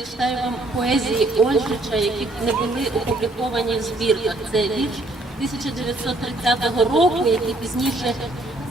зачитаю вам поезії Ольжича, які не були опубліковані в збірках. Це вірш 1930 року, який пізніше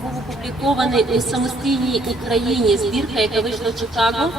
був опублікований у самостійній Україні. Збірка, яка вийшла в Чикаго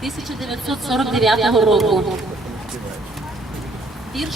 1949 року. Вірш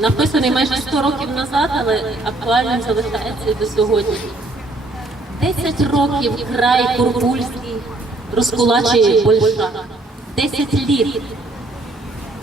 написаний майже 100 років назад, але актуальним залишається до сьогодні. Десять років край Курбульський розкулачує Большак. Десять літ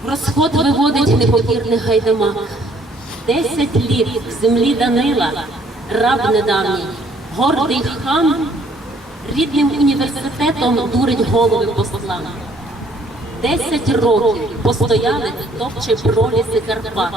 в розход виводить непокірних гайдамак. Десять літ в землі Данила, раб недавній, гордий хан, рідним університетом дурить голови послам. Десять років постояли, топче проліси Карпат.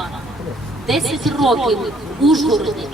Десять років в Ужгороді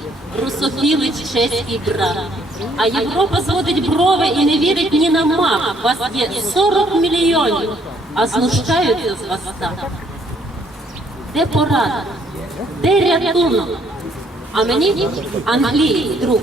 русофілить чеський брат. А Європа зводить брови і не вірить ні на мах. Вас є 40 мільйонів, а знущаються з вас так. Де порада? Де рятунок? А мені Англії, друг.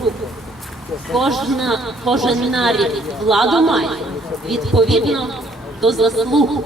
Кожна, кожен нарід владу має відповідно до заслуг.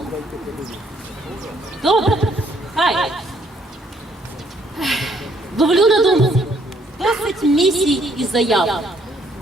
Добре, хай. Ловлю на думку. Досить місій і заяв.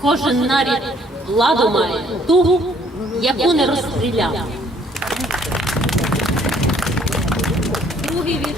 Кожен нарід владу має ту, яку не розстріляв. Другий вірш.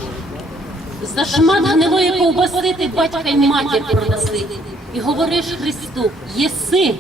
За шмат гнилої ковбаси ти батька й матір продаси. І говориш Христу, єси,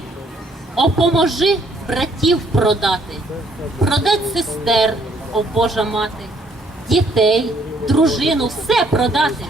опоможи братів продати, продать сестер, о Божа мати, дітей, дружину, все продати,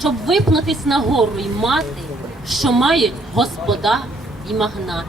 щоб випнутись нагору й мати, що мають господа і магнати.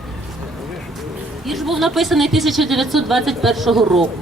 Вірш був написаний 1921 року.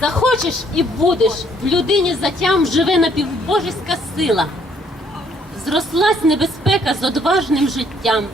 Захочеш і будеш, в людині затям живе напівбожеська сила. Зрослась небезпека з одважним життям,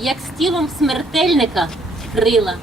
як з тілом смертельника крила.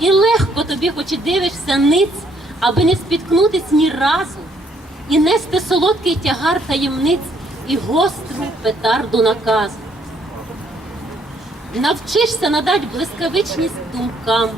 І легко тобі, хоч і дивишся ниць, аби не спіткнутись ні разу, і нести солодкий тягар таємниць і гостру петарду наказу. Навчишся надать блискавичність думкам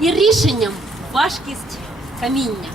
і рішенням важкість каміння,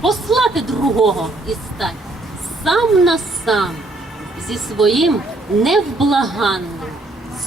послати другого і стать сам на сам зі своїм невблаганним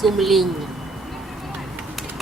сумлінням.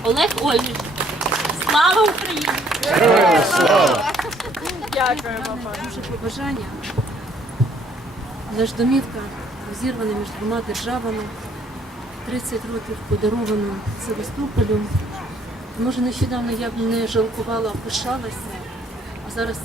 Олег Ольжич, слава Україні! Дуже побажання. Але ж домівка розірвана між двома державами, 30 років подаровано Севастополю. Може, нещодавно я б не жалкувала, а пишалася, а зараз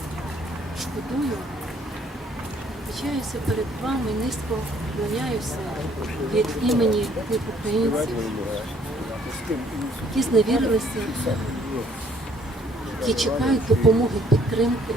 шкодую. Вибачаюся перед вами, низько вклоняюся від імені тих українців, які зневірилися, які чекають допомоги, підтримки.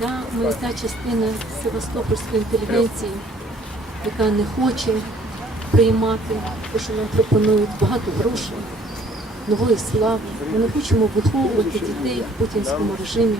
Да, ми та частина Севастопольської інтелігенції, яка не хоче приймати те, що нам пропонують багато грошей, нової слави. Ми не хочемо виховувати дітей в путінському режимі.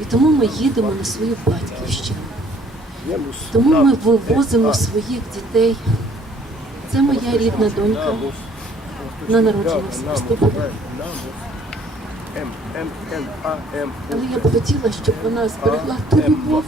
І тому ми їдемо на свою батьківщину. Тому ми вивозимо своїх дітей. Це моя рідна донька. Вона народжена в Але я б хотіла, щоб вона зберегла ту любов,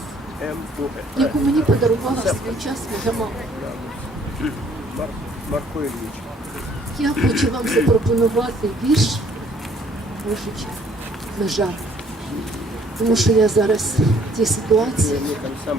яку мені подарувала в свій час моя мама. Я хочу вам запропонувати вірш Божича межа. Тому що я зараз в тій ситуації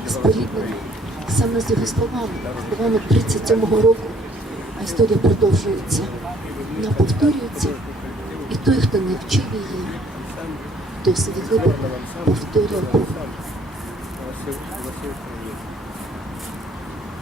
споріднена саме з його словами, словами 37-го року, а історія продовжується. Вона повторюється, і той, хто не вчив її, досить глибоко повторює.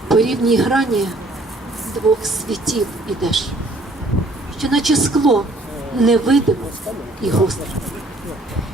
По рівній грані двох світів ідеш, що наче скло невидиме і гостре,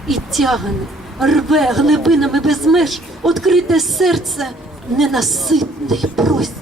і тягане, рве глибинами без меж, відкрите серце, ненаситний простір.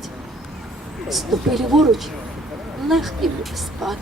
Стопи ліворуч, легкий спад,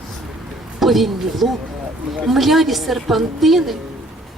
повільні луки, мляві серпантини,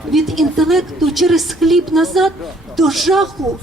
від інтелекту через хліб назад до жаху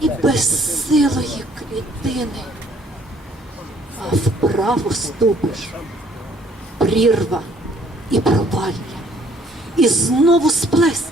і безсилої клітини. а вправо ступиш. Прірва і провалля, і знову сплеск,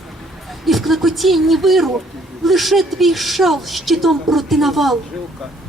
і в клекотінні виру лише твій шал щитом проти навал.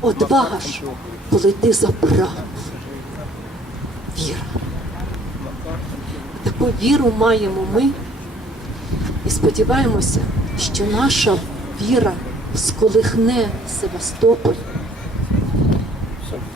Одвага ж, коли ти забрав. Віра. Таку віру маємо ми і сподіваємося, що наша віра сколихне Севастополь,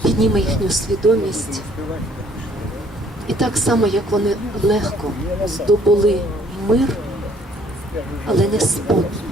підніме їхню свідомість. І так само, як вони легко здобули мир, але не спокій.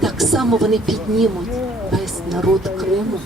Так само вони піднімуть весь народ Криму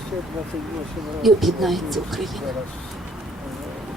і об'єднається Україна.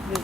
На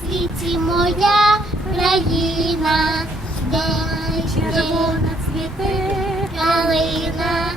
світі моя країна, де червона цвіте калина,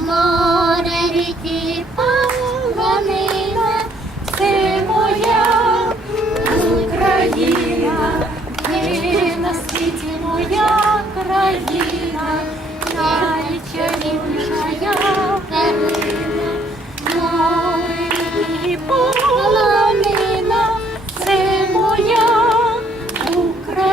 море ріки полонина, це моя Україна, де на світі моя країна,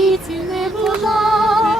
світі не була,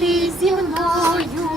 ти зі мною,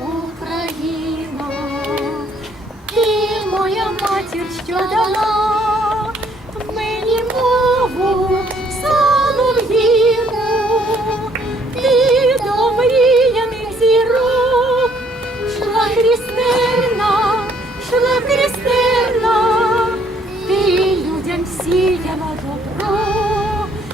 Україно, ти моя матір, що дала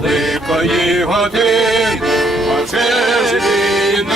великої години, ж війни,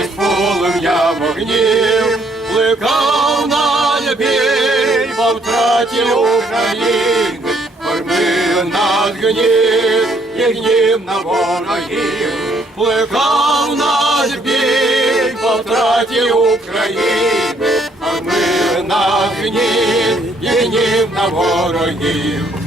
із полум'я вогнів, плекав на бій по втраті України, кормив над гнів і гнів на ворогів, плекав над бій по втраті України, кормив над гнів і гнів на ворогів.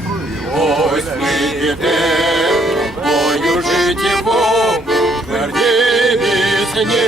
Ось ми йдемо бою життєвому, тверді міцні,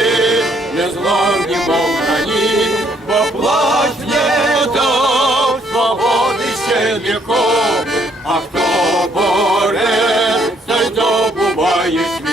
не зламні броні, бо плач не дав свободи ще віком, а хто боре, той добуває світ.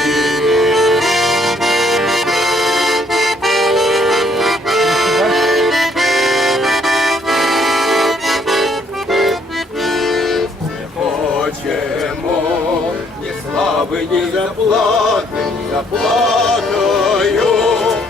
Хочемо ні слави, ні заплати, заплатою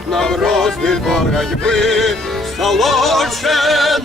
нам розмір боротьби, солодше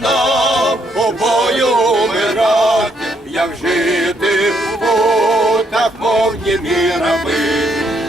нам у бою умирати, як жити в путах, мов німі раби.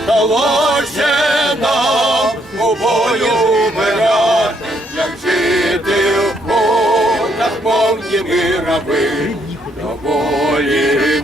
Солодше нам у бою умирати, як жити в путах, мов німі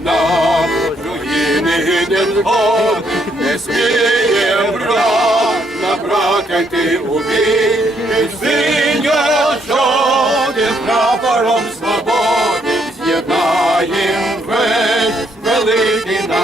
нам руїни не згод, не сміє брат, набрати йти у бій, синьо чорним прапором свободи з'єднаєм весь великий народ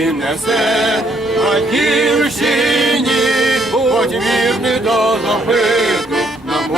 він несе, батьківщині, будь вірний до запиту, нам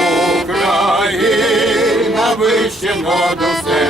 Україна вище над усе.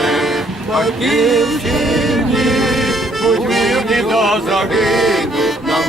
Батьківщині, будь вірний до загину, нам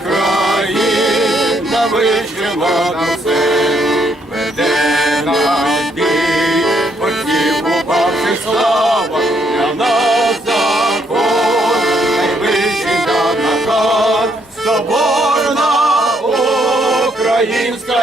Україна вище над усе. Веде наш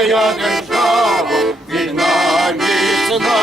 українська держава, вільна міцна,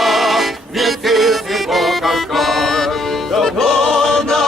від кисти по Кавказ. Соборна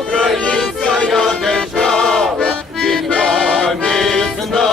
українська держава, вільна міцна,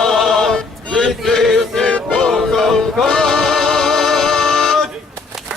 від кисти по Кавказ.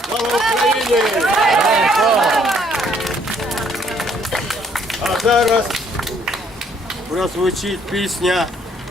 Слава Україні! А зараз прозвучить пісня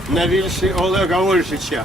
на вірші Олега Ольшича.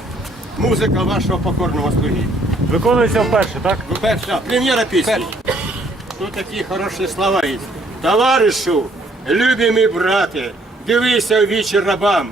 Музика вашого покорного слуги. Виконується вперше, так? Вперше, прем'єра пісні. Тут такі хороші слова є. Товаришу, любимі брати, дивися в вічі рабам.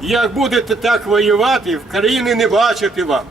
Як будете так воювати, в країни не бачити вам.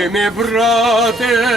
Любимі брате,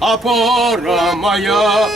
а пора моя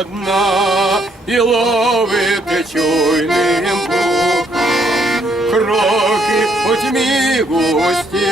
одна, і ловити чуйним вухом кроки у тьмі густі,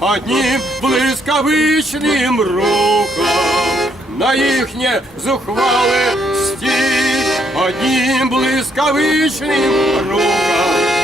одним блискавичним рухом на їхнє зухвале стій, одним блискавичним рухом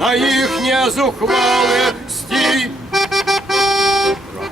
на їхнє зухвале.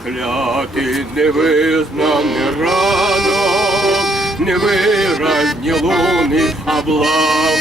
Проклятий невизнаний ранок, невиразні луни облав.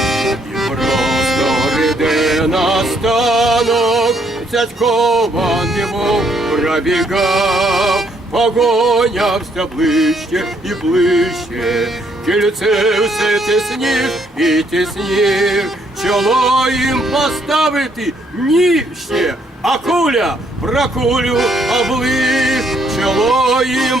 І просто риде настанок, цяцькова немов пробігав, погоня все ближче і ближче, кільце все тисніш і тисніш, чоло їм поставити? Ні ще, а куля? Про кулю облив, чоло їм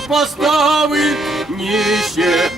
поставить? Ні ще,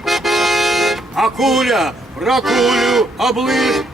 а куля? Про кулю облив.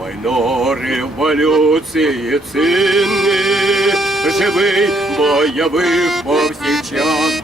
Майно революції цінний, живий бойових повсякчас.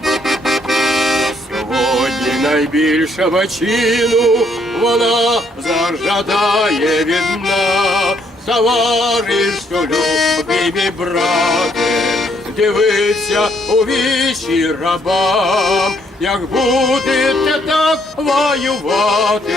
Сьогодні найбільшого чину вона зажадає від нас. Товаришу, любимі брате, дивиться у вічі рабам, як будете так воювати,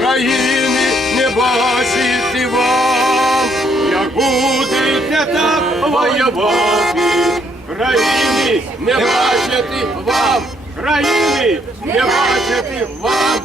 країни не бачити вам, як будете так воювати, країни не бачити вам, країни не бачити вам.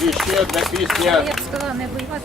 І ще одна пісня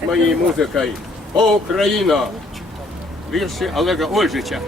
з моєю музикою. О, Україна! Вірші Олега Ольжича.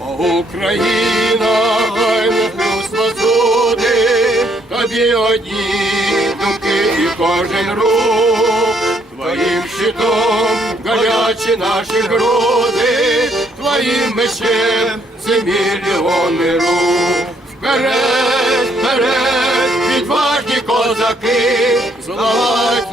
О, Україна, хай не плюс свободи, тобі одні думки і кожен рух. Твоїм щитом гарячі наші груди, твоїм мечем ці мільйони рук. Вперед, вперед, відважні козаки, зламать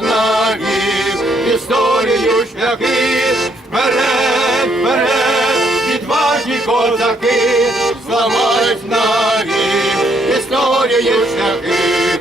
навік історію шляхи. Вперед, вперед, відважні козаки, зламать навік історію шляхи.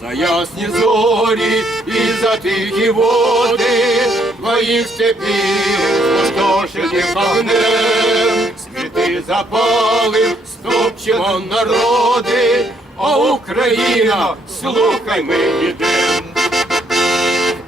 За ясні зорі і за тихі води твоїх степів, спустошених огнем, світи запалив, стопчемо народи, о Україна, слухай ми ідем.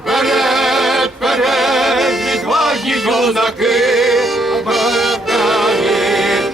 Вперед, вперед, відважні юнаки, вперед,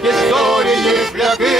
історії шляхи,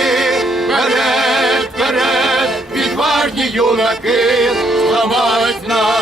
вперед, вперед, відважні юнаки, історії. історію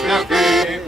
шляхи.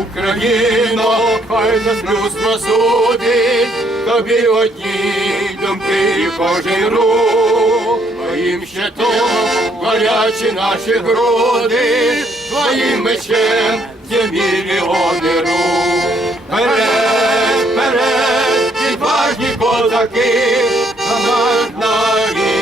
Україно, хай нас людство судить, тобі одні думки кожен рух. Твоїм щитом горячі наші груди, твоїм мечем є мільйони рук. Вперед, вперед, відважні козаки, командної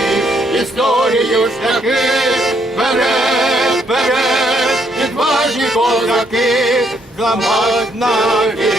історію шляхи, вперед, вперед, відважні козаки, командної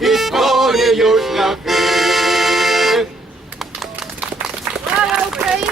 історію шляхи. Слава Україні!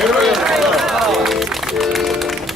Героям слава!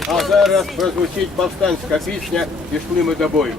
А зараз прозвучить повстанська пісня «Пішли ми до бою».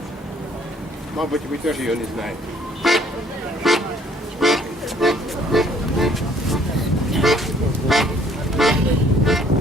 Мабуть, ви теж її не знаєте.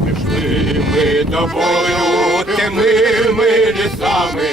Пішли ми до бою темними лісами,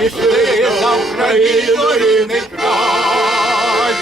пішли за Україну рідний край.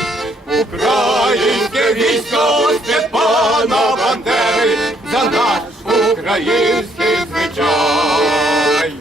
Українське військо Степана Бандери за наш український звичай.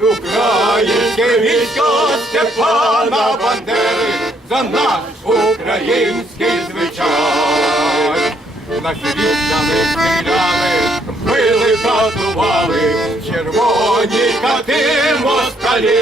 Українське військо Степана Бандери за наш український звичай. Наші військами стріляли, били, катували, червоні кати москалі.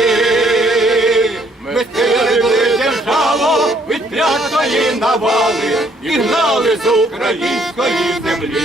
Ми стерегли державу від клятої навали і гнали з української землі.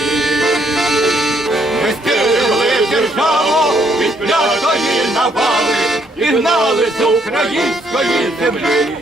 Ми стерегли державу від клятої навали і гнали з української землі.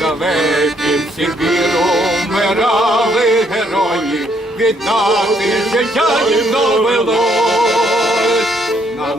Далеким Сибіру вмирали герої, віддати життя їм довелось.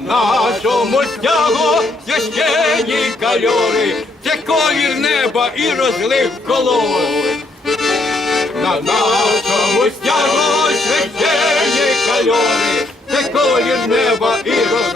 На нашому стягу священні кальори, це колір неба і розлив колори. На нашому стягу священні кальори, це колір неба і розлив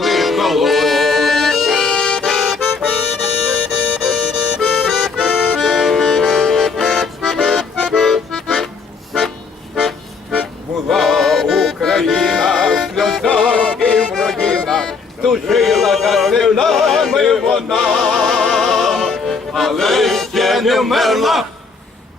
не вмерла,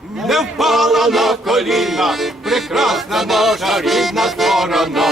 не впала на коліна, прекрасна наша рідна сторона.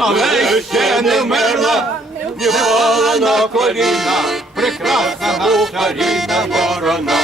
Але ще не вмерла, не впала на коліна, прекрасна наша рідна сторона.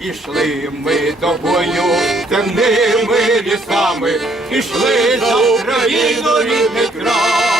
Ішли ми до бою темними лісами, ішли за Україну рідний край.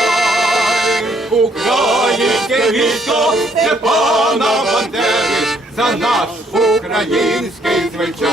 Українське військо Степана Бандери за наш український звичай.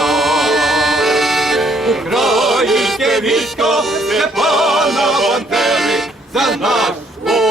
Українське військо Степана Бандери за наш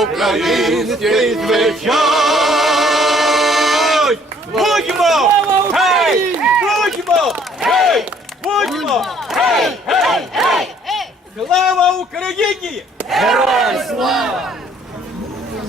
український звичай. Будьмо! Гей! Будьмо! Гей! Будьмо! Гей! Гей! Гей! Слава Україні!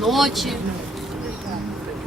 ночі,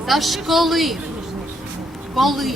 та ж коли, коли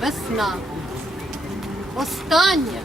весна, остання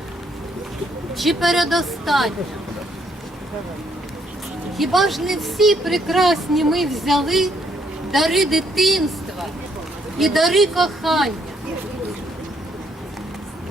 чи передостання? Хіба ж не всі прекрасні ми взяли дари дитинства і дари кохання?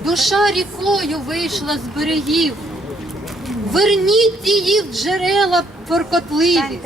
Душа рікою вийшла з берегів. Верніть її в джерела форкотливі,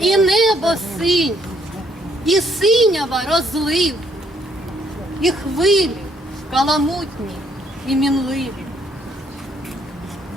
і небо синь, і синява розлив, і хвилі каламутні і мінливі.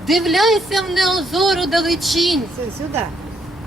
Дивляйся в неозору далечінь,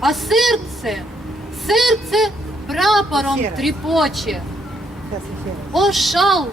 а серце, серце прапором тріпоче. Сейчас. О, шал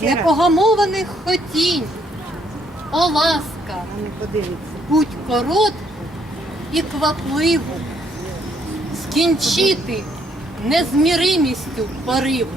непогамованих хотінь, о ласка, подивиться. будь коротку і квапливу, скінчити незміримістю пориву.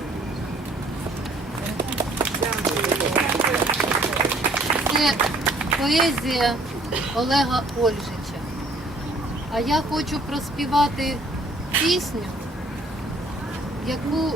Це поезія Олега Ольжича. А я хочу проспівати пісню, яку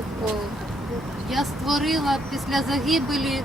я створила після загибелі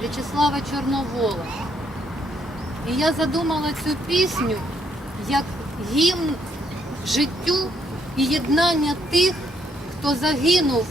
В'ячеслава Чорновола. І я задумала цю пісню як гімн життю і єднання тих, хто загинув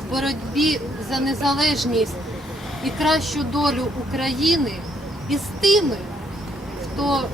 в боротьбі за незалежність і кращу долю України, і з тими, хто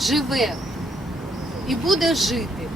живе і буде жити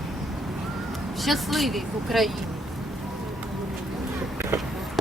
в щасливій Україні.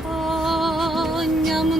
Коням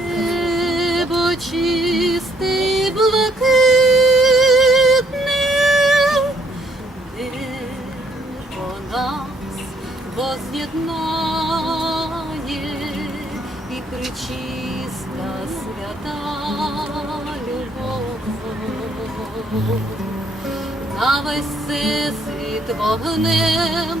На весь світ вогнем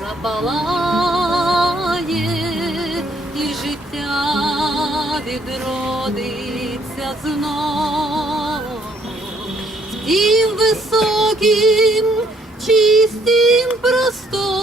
запалає, і життя відродиться знов. Тім високим, чистім просторі,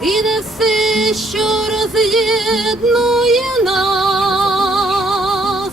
згине все, що роз'єднує нас,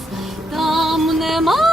там немає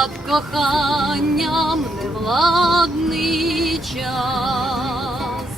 над коханням невладний час.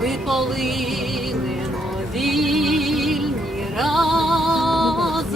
Ми полинемо вільні разом,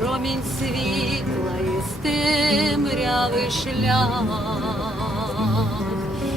промінь світла і з темряви шлях,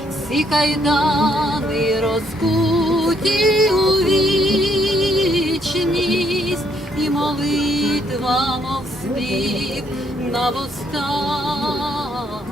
всі кайдани розкуті у вічність, і молитва, мов спів на вустах.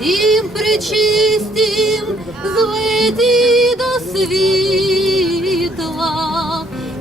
Тім причистім злеті до світла,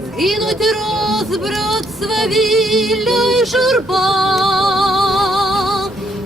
Згинуть розбрат свавілля й журба,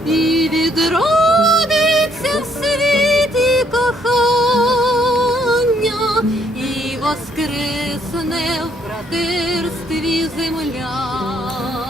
і відродиться в світі кохання, і воскресне в братерстві земля.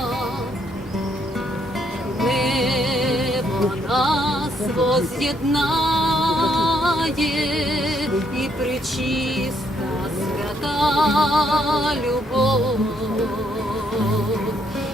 Небо нас воз'єднає і причиста свята любов,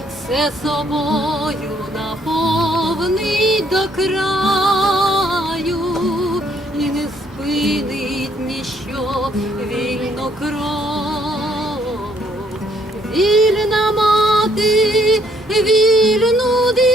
все собою наповнить до краю і не спинить ніщо вільну кров. Вільна мати, вільну дитину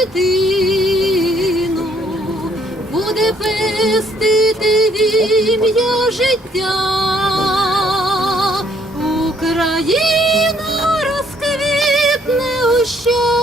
пестити в ім'я життя. Україна розквітне у щасті,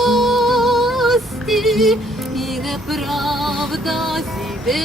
і неправда зійде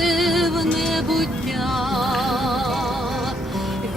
в небуття.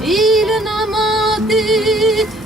Вільна мати,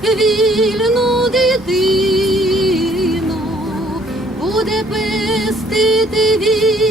вільну дитину буде пестити в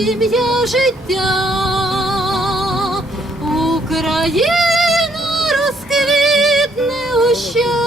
ім'я життя. Україна розквітне у щасті,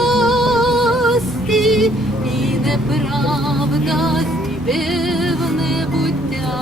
і неправда зійде в небуття.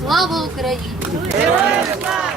Слава Україні! Героям слава!